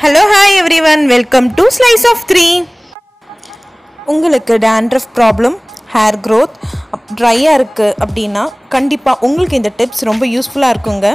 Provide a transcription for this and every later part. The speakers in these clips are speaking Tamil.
Hello hi everyone welcome to slice of three உங்களுக்கு டேண்ட்ரஃப் ப்ராப்ளம் ஹேர் க்ரோத் ட்ரையாக இருக்குது அப்படின்னா கண்டிப்பாக உங்களுக்கு இந்த டிப்ஸ் ரொம்ப யூஸ்ஃபுல்லாக இருக்குங்க.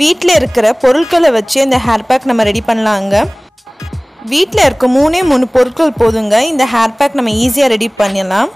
வீட்டில் இருக்கிற பொருட்களை வச்சு இந்த ஹேர் பேக் நம்ம ரெடி பண்ணலாங்க. வீட்டில் இருக்க மூணே மூணு பொருட்கள் போதுங்க. இந்த ஹேர் பேக் நம்ம ஈஸியாக ரெடி பண்ணிடலாம்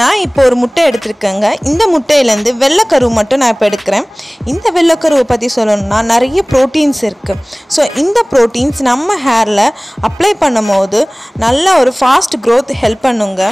நான் இப்போ ஒரு முட்டை எடுத்திருக்கேங்க. இந்த முட்டையிலேருந்து வெள்ளைக்கருவு மட்டும் நான் இப்போ எடுக்கிறேன். இந்த வெள்ளைக்கருவை பற்றி சொல்லணும்னா நிறைய ப்ரோட்டீன்ஸ் இருக்குது ஸோ இந்த ப்ரோட்டீன்ஸ் நம்ம ஹேரில் அப்ளை பண்ணும்போது நல்ல ஒரு ஃபாஸ்ட் க்ரோத் ஹெல்ப் பண்ணுங்க.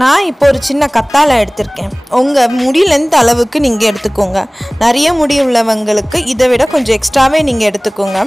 நான் இப்போ ஒரு சின்ன கத்தாழை எடுத்திருக்கேன். உங்கள் முடியிலேருந்து அளவுக்கு நீங்கள் எடுத்துக்கோங்க. நிறைய முடி உள்ளவங்களுக்கு இதை விட கொஞ்சம் எக்ஸ்ட்ராவே நீங்கள் எடுத்துக்கோங்க.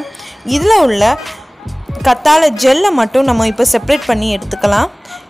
இதில் உள்ள கத்தாழை ஜெல்லை மட்டும் நம்ம இப்போ செப்பரேட் பண்ணி எடுத்துக்கலாம்.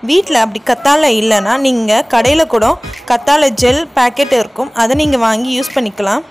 வீட்டில் அப்படி கத்தாழை இல்லைன்னா நீங்கள் கடையில் கூட கத்தாழை ஜெல் பேக்கெட் இருக்கும். அதை நீங்கள் வாங்கி யூஸ் பண்ணிக்கலாம்.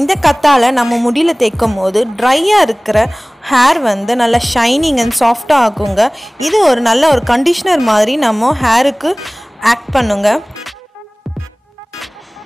இந்த கத்தால் நம்ம முடியில் தேய்க்கும் போது ட்ரையாக இருக்கிற ஹேர் வந்து நல்லா ஷைனிங் அண்ட் சாஃப்டாக ஆகுங்க இது ஒரு நல்ல ஒரு கண்டிஷ்னர் மாதிரி நம்ம ஹேருக்கு ஆக்ட் பண்ணுங்க.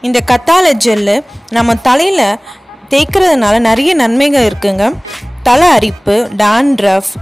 இந்த கத்தாழை ஜெல்லு நம்ம தலையில் தேய்க்கிறதுனால நிறைய நன்மைகள் இருக்குங்க. தலை அரிப்பு டான்ட்ரஃப்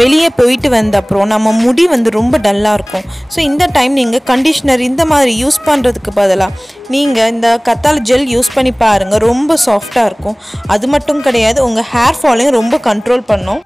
வெளியே போயிட்டு வந்த அப்புறம் நம்ம முடி வந்து ரொம்ப டல்லாக இருக்கும். ஸோ இந்த டைம் நீங்கள் கண்டிஷ்னர் இந்த மாதிரி யூஸ் பண்ணுறதுக்கு பதிலாக நீங்கள் இந்த கத்தால் ஜெல் யூஸ் பண்ணி பாருங்கள் ரொம்ப சாஃப்டாக இருக்கும். அது மட்டும் கிடையாது உங்கள் ஹேர் ஃபாலையும் ரொம்ப கண்ட்ரோல் பண்ணும்.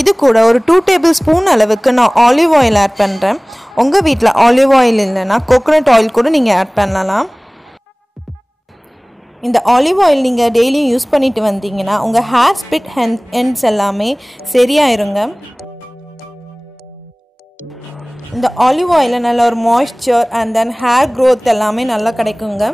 இது கூட ஒரு டூ டேபிள் ஸ்பூன் அளவுக்கு நான் ஆலிவ் ஆயில் ஆட் பண்ணுறேன் உங்கள் வீட்டில் ஆலிவ் ஆயில் இல்லைன்னா கோகோனட் ஆயில் கூட நீங்கள் ஆட் பண்ணலாம். இந்த ஆலிவ் ஆயில் நீங்கள் டெய்லியும் யூஸ் பண்ணிட்டு வந்தீங்கன்னா உங்கள் ஹேர் ஸ்பிட் ஹென் எண்ட்ஸ் எல்லாமே சரியாயிருங்க. இந்த ஆலிவ் ஆயிலில் நல்ல ஒரு moisture and then hair growth எல்லாமே நல்லா கிடைக்குங்க.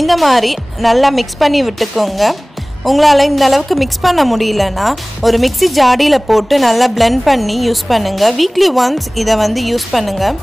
இந்த மாதிரி நல்லா மிக்ஸ் பண்ணி விட்டுக்கோங்க. உங்களால் இந்த அளவுக்கு மிக்ஸ் பண்ண முடியலன்னா ஒரு மிக்ஸி ஜாடியில் போட்டு நல்லா பிளெண்ட் பண்ணி யூஸ் பண்ணுங்கள் வீக்லி ஒன்ஸ் இதை வந்து யூஸ் பண்ணுங்கள்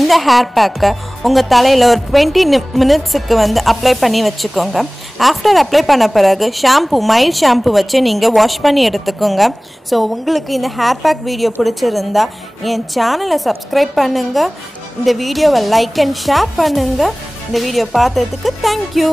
இந்த ஹேர் பேக்கை உங்கள் தலையில் ஒரு டுவெண்ட்டி மினிட்ஸுக்கு வந்து அப்ளை பண்ணி வச்சுக்கோங்க. ஆஃப்டர் அப்ளை பண்ண பிறகு ஷாம்பு மைல் ஷாம்பு வச்சு நீங்கள் வாஷ் பண்ணி எடுத்துக்கோங்க. ஸோ உங்களுக்கு இந்த ஹேர் பேக் வீடியோ பிடிச்சிருந்தா என் சேனலை சப்ஸ்கிரைப் பண்ணுங்கள் இந்த வீடியோவை லைக் அண்ட் ஷேர் பண்ணுங்கள் இந்த வீடியோ பார்த்ததுக்கு தேங்க்யூ